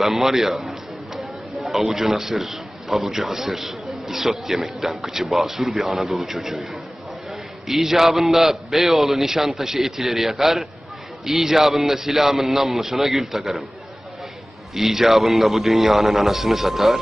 Ben var ya avucu nasır, pabucu hasır, isot yemekten kıçı basur bir Anadolu çocuğuyum. İcabında Beyoğlu Nişantaşı etileri yakar, icabında silahımın namlusuna gül takarım. İcabında bu dünyanın anasını satar,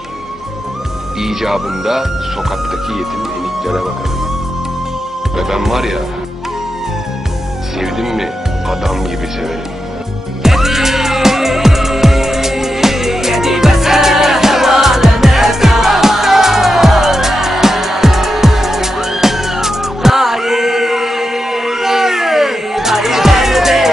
icabında sokaktaki yetim eniklere bakarım. Ve ben var ya, sevdim mi adam gibi severim.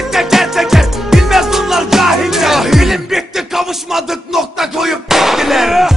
geçtik teker teker Bilmez onlar cahiller Bilim bitti kavuşmadık nokta koyup gittiler.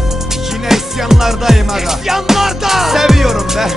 Yine isyanlardayım aga. İsyanlarda. Seviyorum be.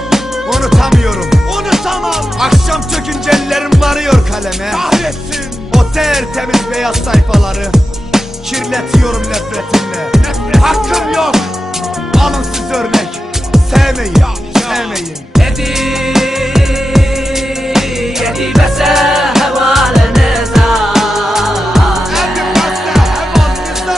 Unutamıyorum. Unutamam. Akşam çökünce ellerim varıyor kaleme. Kahretsin. O tertemiz beyaz sayfaları. Kirletiyorum nefretimle.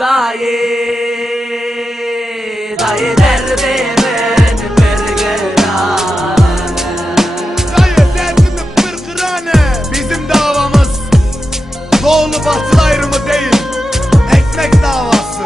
dayı Dayı derdi ben bir kırane Dayı derdimi bir Bizim davamız Doğulu batılı ayrımı değil Ekmek davası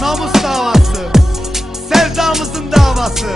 Namus davası Sevdamızın davası.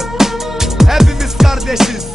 Hepimiz kardeşiz.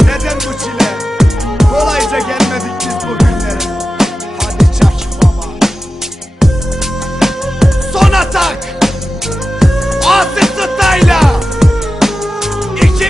Neden bu çile?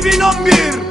2011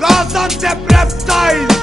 Gaziantep Reptiles